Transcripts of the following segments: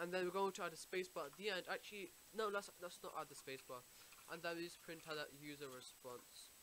and then we're going to add a spacebar at the end. Actually, no, let's let's not add the spacebar, and then we just print out that user response.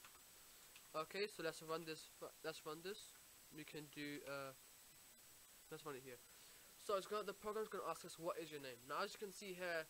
Okay, so let's run this. Let's run this. We can do. Uh, let's run it here. So it's gonna the program's gonna ask us what is your name. Now, as you can see here,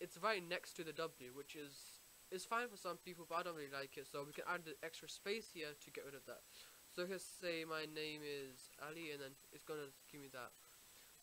it's right next to the W, which is is fine for some people, but I don't really like it. So we can add the extra space here to get rid of that. So let's say my name is Ali, and then it's gonna give me that.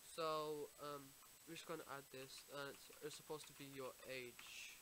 So um, we're just gonna add this, and it's, it's supposed to be your age.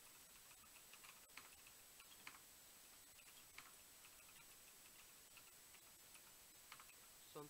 Some,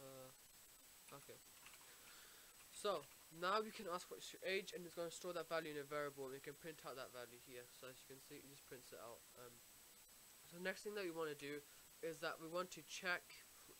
uh, okay. So now we can ask what's your age, and it's gonna store that value in a variable, and we can print out that value here. So as you can see, it just prints it out. Um, so the next thing that we want to do is that we want to check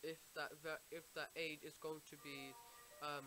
if that if that age is going to be um,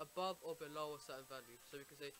above or below a certain value. So we can say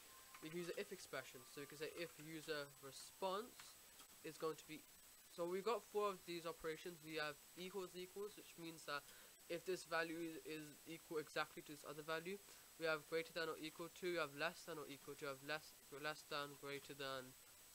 we use an if expression. So we can say if user response is going to be. So we've got four of these operations. We have equals equals, which means that if this value is, is equal exactly to this other value, we have greater than or equal to. We have less than or equal to. We have less less than, greater than,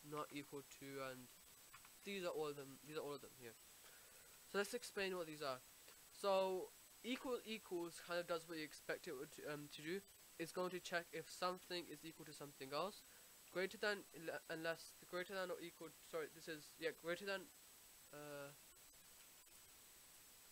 not equal to, and these are all of them. These are all of them here. So let's explain what these are. So equal equals kind of does what you expect it to, um, to do. It's going to check if something is equal to something else. Greater than unless greater than or equal. Sorry, this is yeah greater than. Uh,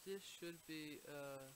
this should be. Uh,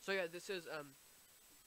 so yeah, this is um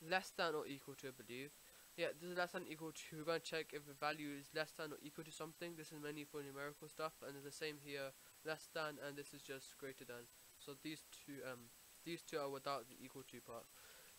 less than or equal to, I believe. Yeah, this is less than or equal to. We're going to check if the value is less than or equal to something. This is mainly for numerical stuff, and it's the same here less than and this is just greater than so these two um these two are without the equal to part.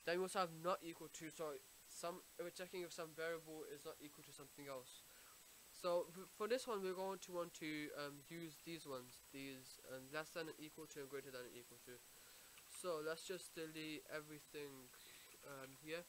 Then we also have not equal to so some we're checking if some variable is not equal to something else. So for this one we're going to want to um, use these ones these um, less than equal to and greater than equal to. So let's just delete everything um, here.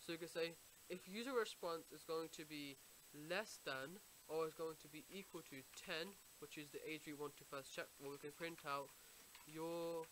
So you can say if user response is going to be less than or is going to be equal to 10 which is the age we want to first check for, we can print out your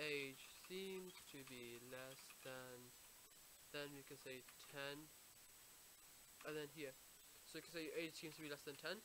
age seems to be less than, then we can say 10, and then here. So you can say age seems to be less than 10,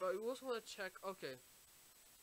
but we also want to check, okay,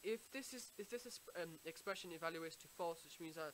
if this is if this is, um, expression evaluates to false, which means that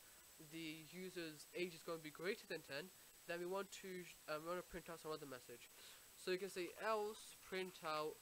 the user's age is going to be greater than 10, then we want to um, we want to print out some other message. So you can say else print out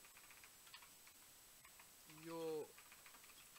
your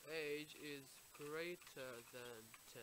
age is greater than 10.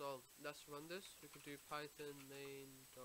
So let's run this. We can do python main.py.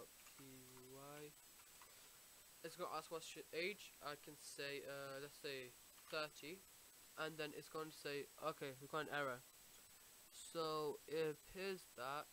It's going to ask what's your age. I can say, uh, let's say 30. And then it's going to say, okay, we got an error. So it appears that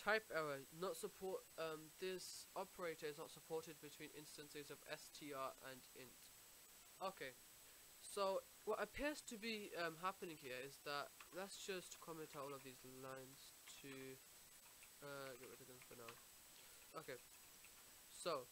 type error not support um, this operator is not supported between instances of str and int Okay, so what appears to be um, happening here is that let's just comment out all of these lines to uh, get rid of them for now. Okay, so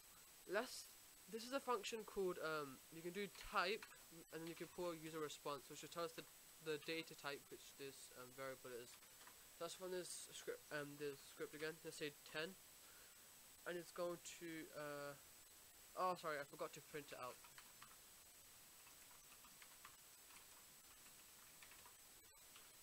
let's. This is a function called um, you can do type and then you can pull user response, which will tell us the the data type which this um, variable is. Let's run this script um this script again. Let's say 10, and it's going to uh, oh sorry I forgot to print it out.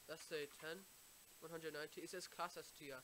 Let's say 10 190 it says class str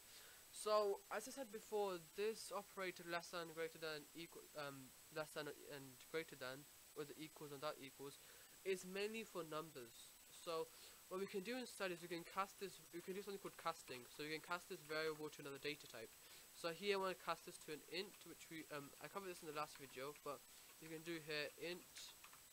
so as I said before this operator less than greater than equal um less than and greater than or the equals and that equals is mainly for numbers. So what we can do instead is we can cast this we can do something called casting. So we can cast this variable to another data type. So here I want to cast this to an int which we um I covered this in the last video but you can do here int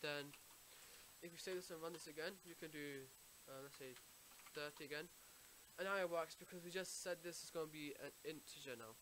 then if we say this and run this again you can do uh, let's say 30 again. And now it works because we just said this is going to be an integer now.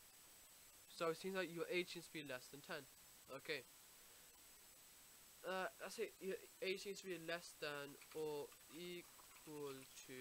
So it seems like your age seems to be less than 10. Okay. Uh, let's say your age seems to be less than or equal to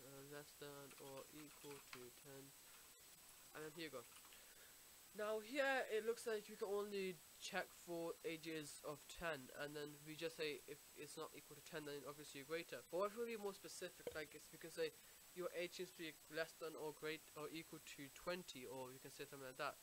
uh, less than or equal to 10 and then here you go now here it looks like we can only check for ages of 10 and then we just say if it's not equal to 10 then obviously you're greater. But if we be more specific like if we can say your age seems to be less than or great or equal to 20 or you can say something like that.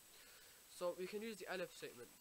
So we can use the elif statement.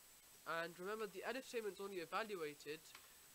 And remember the elif statement is only evaluated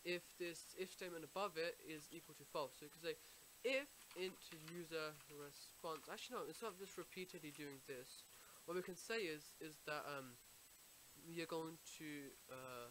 if this if statement above it is equal to false. So you can say if int user response actually no instead of just repeatedly doing this what we can say is is that um we are going to uh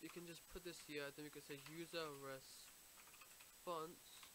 you can just put this here then we can say user response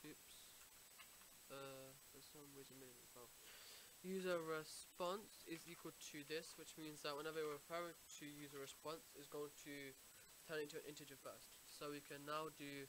oops uh for some reason made well user response is equal to this which means that whenever we're referring to user response is going to turn into an integer first. So we can now do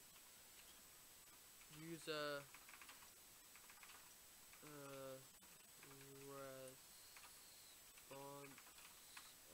user uh, response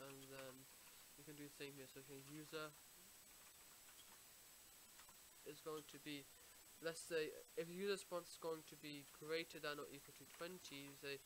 and then can do the same here so can user is going to be let's say if user response is going to be greater than or equal to 20 you say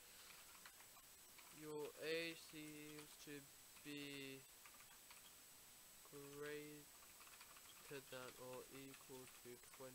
your age seems to be greater than or equal to 20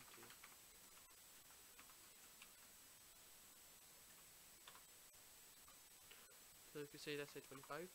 So we could say let's say 25.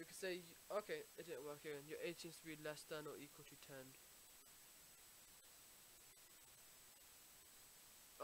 We could say okay, it didn't work here. Your age seems to be less than or equal to 10.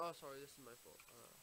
Oh, sorry, this is my fault. Uh,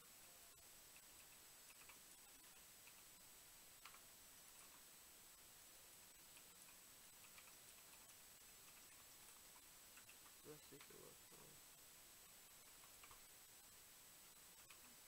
let's see if it works.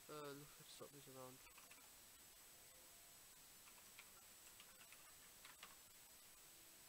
Uh, look, let's swap these around.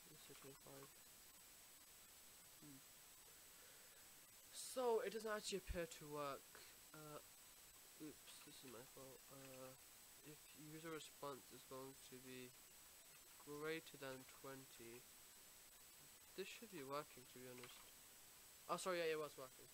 Let's say 25. Hmm. So it doesn't actually appear to work. Uh, oops, this is my fault. Uh, if user response is going to be greater than 20, this should be working to be honest. Oh, sorry, yeah, it was working.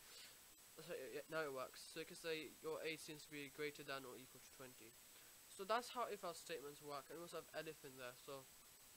Sorry, yeah, now it works. So you can say your age seems to be greater than or equal to 20. So that's how if our statements work, and we also have elif in there. So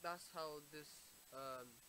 that's how this um,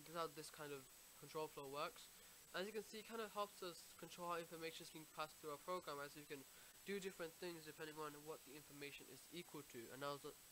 that's how this kind of control flow works. As you can see, it kind of helps us control how information is being passed through our program, as we can do different things depending on what the information is equal to. And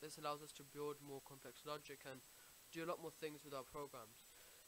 this allows us to build more complex logic and do a lot more things with our programs.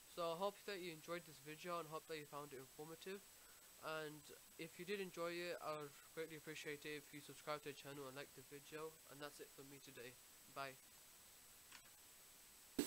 So I hope that you enjoyed this video and hope that you found it informative. And if you did enjoy it, I would greatly appreciate it if you subscribe to the channel and like the video. And that's it for me today. Bye.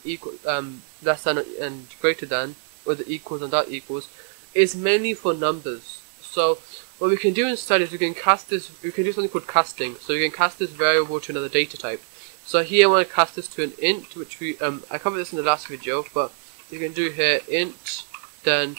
Equal, um, less than and greater than, the equals and that equals, is mainly for numbers. So what we can do instead is we can cast this, we can do something called casting. So we can cast this variable to another data type. So here I want to cast this to an int, which we, um, I covered this in the last video, but you can do here int, then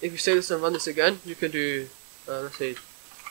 if you say this and run this again, you can do, uh, let's say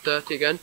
30 again.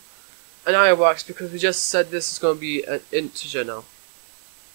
And now it works because we just said this is going to be an integer now.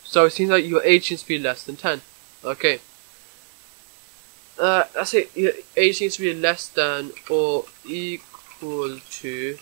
So it seems like your age to be less than 10. Okay. Uh, say your age needs to be less than or equal to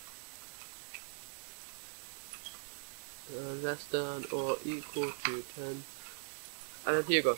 uh, less than or equal to 10 and then here you go.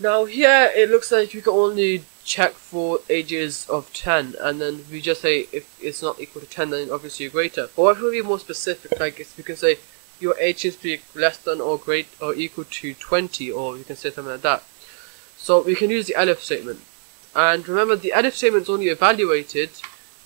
Now here it looks like you can only check for ages of 10 and then we just say if it's not equal to 10 then obviously you're greater. What if we be more specific like we can say your age needs to be less than or great or equal to 20 or you can say something like that so we can use the elif statement. And remember the elif statement is only evaluated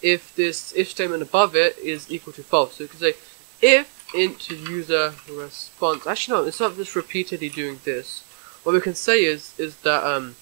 if this if statement above it is equal to false. So you can say if int user response actually no instead of just repeatedly doing this what we can say is is that um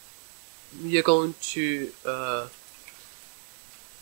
we are going to uh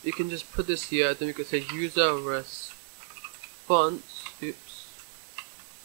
you can just put this here then we can say user response oops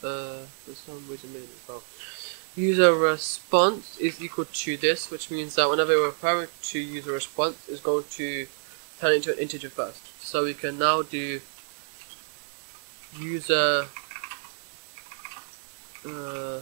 uh for some reason made it well user response is equal to this which means that whenever we're referring to user response is going to turn into an integer first. So we can now do user uh,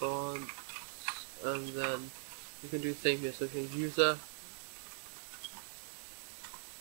response and then we can do the same here. So okay user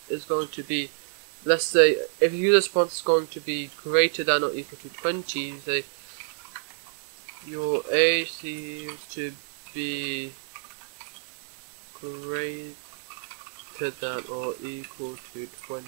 is going to be let's say if user response is going to be greater than or equal to 20 you say your age seems to be greater than or equal to 20.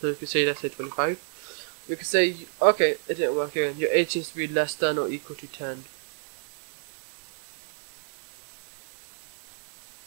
So you could say let's say 25. You could say, okay, it didn't work again. Your age needs to be less than or equal to 10.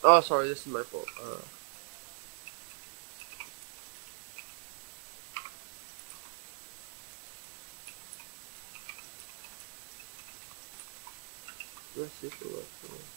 Oh, sorry, this is my fault. Uh, see if it.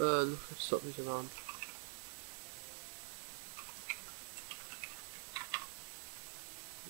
Uh, let's swap these around.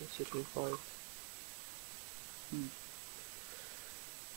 Let's say 25. Hmm.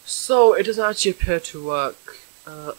So, it doesn't actually appear to work. Uh,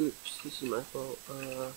oops, this is my fault. Uh,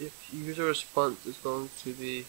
if user response is going to be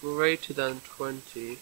greater than 20,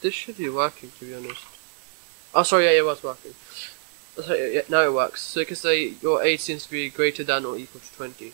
this should be working to be honest. Oh, sorry, yeah, it was working. Sorry, yeah, now it works. So you can say your age seems to be greater than or equal to 20.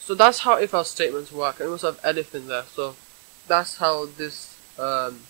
So that's how if our statements work. And we also have elif in there. So that's how this um,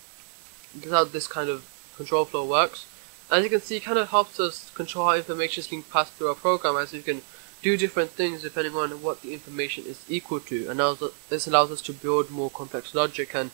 that's how this kind of control flow works. As you can see, it kind of helps us control how information is being passed through our program as you can do different things depending on what the information is equal to. And this allows us to build more complex logic and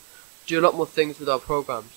do a lot more things with our programs.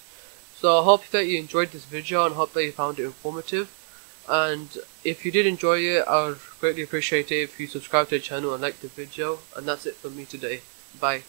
So I hope that you enjoyed this video and hope that you found it informative. And if you did enjoy it, I would greatly appreciate it if you subscribe to the channel and like the video. And that's it from me today. Bye.